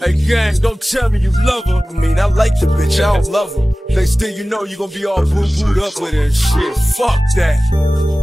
Hey gang, don't tell me you love her. I mean, I like the bitch, I don't love her. Next thing you know, you gonna be all boo booed up with her and shit. Fuck that.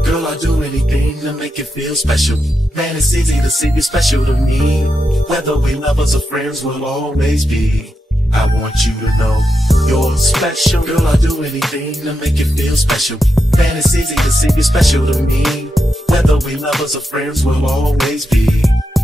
Girl, I do anything to make you feel special. Man, it's easy to see you special to me. Whether we lovers or friends, we'll always be. I want you to know you're special. Girl, I do anything to make you feel special. Man, it's easy to see you special to me. Whether we lovers or friends, we'll always be.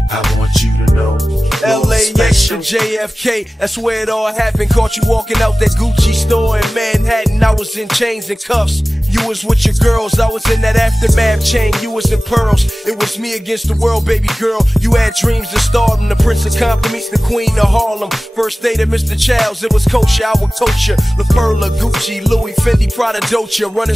I want you to know. LAX to. JFK, that's where it all happened. Caught you walking out that Gucci store in Manhattan. I was in chains and cuffs. You was with your girls, I was in that aftermath chain. You was in pearls. It was me against the world, baby girl. You had dreams of stardom. The Prince of Compton meets the Queen of Harlem. First date of Mr. Chow's, it was kosher. I would coach you. La Perla, Gucci, Louis, Fendi, Prada, Dolce. Running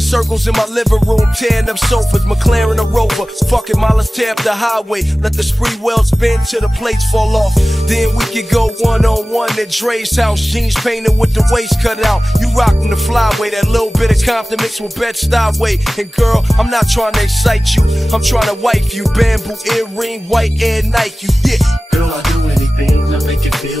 circles in my living room, tearing up sofas. McLaren, a Rover. Fucking miles, tear up the highway. Let the spree well spin till the plates fall off. Then we could go one on one at Dre's house. Jeans painted with the waist cut out. You rockin' the flyway, that little bit of Compton mixed with Bed-Stuy way. And girl, I'm not trying to excite you. I'm trying to wife you. Bamboo earring, white air Nike. You yeah. Girl, I do anything to make you feel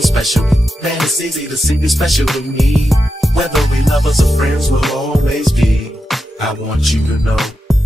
special. Man, it's easy to see you special to me. Whether we lovers or friends, we'll always be. I want you to know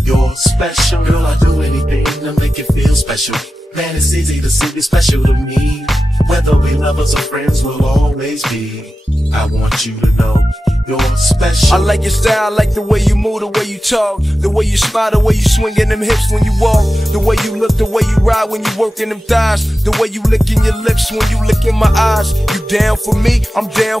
you're special. Girl, I do anything to make you feel special. Man, it's easy to see you special to me. Whether we lovers or friends, we'll always be. I want you to know you're special. I like your style, I like the way you move, the way you talk, the way you smile, the way you swingin' them hips when you walk, the way you look, the way you ride when you working them thighs, the way you licking your lips when you look in my eyes. You down for me, I'm down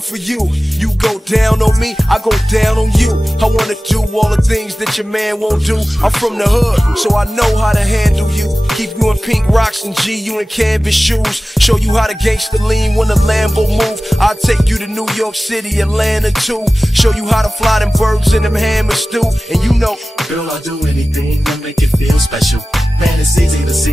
for you. You go down on me, I go down on you. I wanna do all the things that your man won't do. I'm from the hood, so I know how to handle you. Keep you in pink rocks and G, you in canvas shoes. Show you how to gangsta lean when the Lambo move. I'll take you to New York City, Atlanta too. Show you how to fly them birds in them hammers too. And you know, Girl, I do anything to make you feel special. Man, it's easy to see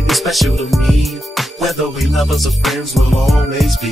you special to me. Whether we lovers or friends, we'll always be.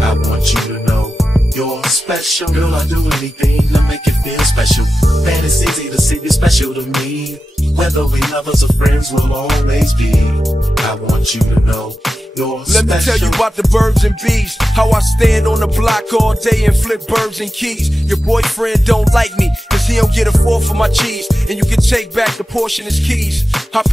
I want you to know you're special. Girl, I do anything to make you feel special. Man, it's easy to see you special to me. Whether we lovers or friends, we'll always be. I want you to know you're Let special. me tell you about the birds and bees. How I stand on the block all day and flip birds and keys. Your boyfriend don't like me, cause he don't get a four for my cheese. And you can take back the portion as keys. Hop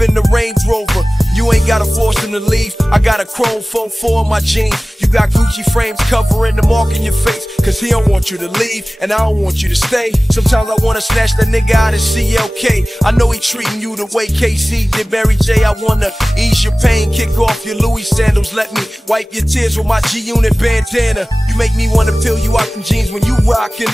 in the Range Rover. You ain't gotta force him to leave. I got a chrome 4 in my jeans. Got Gucci frames covering the mark in your face. Cause he don't want you to leave, and I don't want you to stay. Sometimes I wanna snatch the nigga out of CLK. I know he treating you the way K-Ci did Mary J. I wanna ease your pain, kick off your Louis sandals. Let me wipe your tears with my G Unit bandana. You make me wanna peel you out them jeans when you rockin'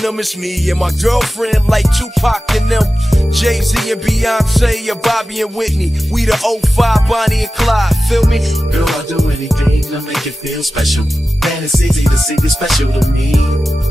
them. It's me and my girlfriend like Tupac and them. Jay Z and Beyonce, or Bobby and Whitney. We the 05 Bonnie and Clyde, feel me? Girl, I'll do anything to make you feel special. Man, it's easy to see you special to me.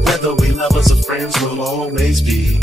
Whether we lovers or friends, we'll always be.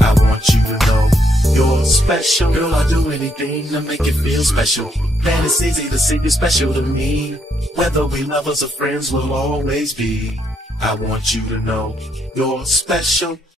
I want you to know you're special. Girl, I'll do anything to make you feel special. Man, it's easy to see you're special to me. Whether we lovers or friends, we'll always be. I want you to know you're special.